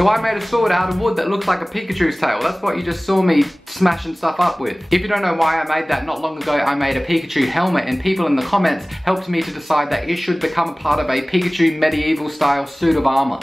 So I made a sword out of wood that looks like a Pikachu's tail. That's what you just saw me smashing stuff up with. If you don't know why I made that, not long ago I made a Pikachu helmet and people in the comments helped me to decide that it should become a part of a Pikachu medieval style suit of armor.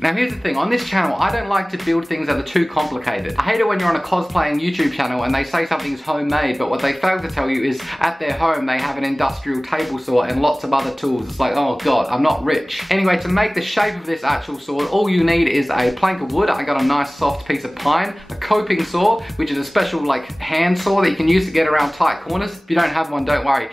Now here's the thing, on this channel, I don't like to build things that are too complicated. I hate it when you're on a cosplaying YouTube channel and they say something's homemade, but what they fail to tell you is at their home, they have an industrial table saw and lots of other tools. It's like, oh God, I'm not rich. Anyway, to make the shape of this actual sword, all you need is a plank of wood. I got a nice soft piece of pine, a coping saw, which is a special like hand saw that you can use to get around tight corners. If you don't have one, don't worry.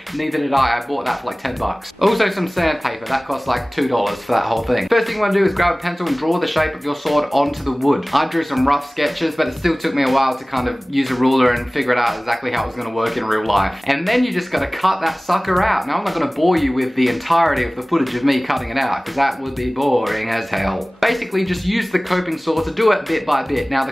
Neither did I. I bought that for like 10 bucks. Also some sandpaper. That costs like $2 for that whole thing. First thing you want to do is grab a pencil and draw the shape of your sword onto the wood. I drew some rough sketches, but it still took me a while to kind of use a ruler and figure it out exactly how it was gonna work in real life. And then you just gotta cut that sucker out. Now I'm not gonna bore you with the entirety of the footage of me cutting it out, because that would be boring as hell. Basically, just use the coping saw to do it bit by bit. Now the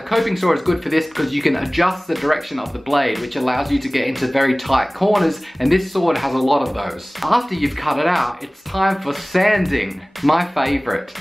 coping saw is good for this because you can adjust the direction of the blade, which allows you to get into very tight corners, and this sword has a lot of those. After you've cut it out, it's time for sanding, my favorite.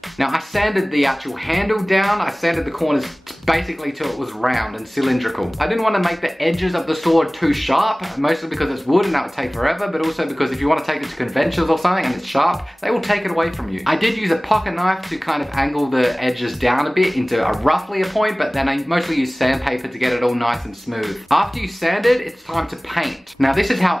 Now I sanded the actual handle down, I sanded the corners basically till it was round and cylindrical. I didn't want to make the edges of the sword too sharp, mostly because it's wood and that would take forever, but also because if you want to take it to conventions or something and it's sharp, they will take it away from you. I did use a pocket knife to kind of angle the edges down a bit into a roughly a point, but then I mostly use sandpaper to get it all nice and smooth. After you sand it, it's time to paint. Now this is how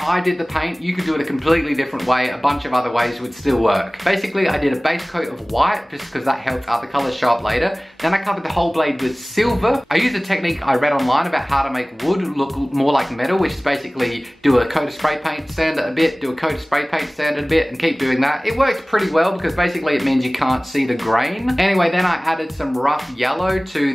I did the paint. You could do it a completely different way. A bunch of other ways would still work. Basically, I did a base coat of white just because that helps other colors show up later. Then I covered the whole blade with silver. I used a technique I read online about how to make wood look more like metal, which is basically do a coat of spray paint, sand it a bit, do a coat of spray paint, sand it a bit, and keep doing that. It works pretty well because basically it means you can't see the grain. Anyway, then I added some rough yellow to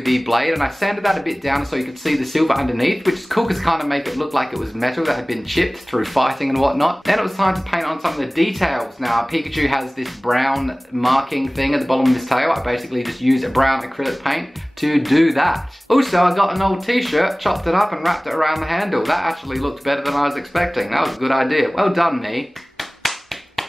the blade and I sanded that a bit down so you could see the silver underneath, which is cool because kind of make it look like it was metal that had been chipped through fighting and whatnot. Then it was time to paint on some of the details. Now, Pikachu has this brown marking thing at the bottom of his tail. I basically just used a brown acrylic paint to do that. Also, I got an old t-shirt, chopped it up and wrapped it around the handle. That actually looked better than I was expecting. That was a good idea. Well done, me.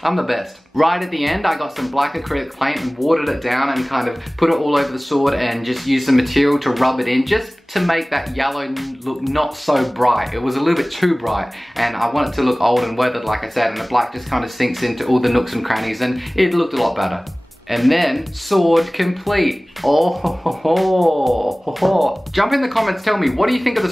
I'm the best. Right at the end, I got some black acrylic paint and watered it down and kind of put it all over the sword and just used some material to rub it in just to make that yellow look not so bright. It was a little bit too bright and I want it to look old and weathered like I said and the black just kind of sinks into all the nooks and crannies and it looked a lot better. And then, sword complete. Oh, ho, ho, ho, Jump in the comments, tell me, what do you think of the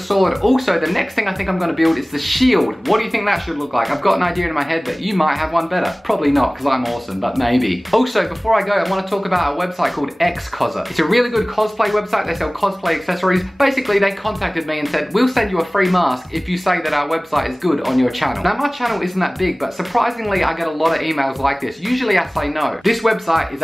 sword? Also, the next thing I think I'm gonna build is the shield. What do you think that should look like? I've got an idea in my head, but you might have one better. Probably not, because I'm awesome, but maybe. Also, before I go, I wanna talk about a website called Xcoser. It's a really good cosplay website. They sell cosplay accessories. Basically, they contacted me and said, we'll send you a free mask if you say that our website is good on your channel. Now, my channel isn't that big, but surprisingly, I get a lot of emails like this. Usually I say no. This website is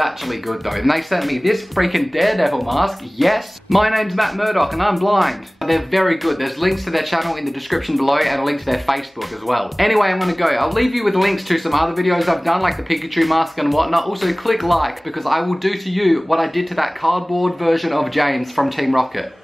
actually good though. And they sent me this freaking Daredevil mask. Yes. My name's Matt Murdock and I'm blind. They're very good. There's links to their channel in the description below and a link to their Facebook as well. Anyway, I'm gonna go. I'll leave you with links to some other videos I've done like the Pikachu mask and whatnot. Also click like because I will do to you what I did to that cardboard version of James from Team Rocket.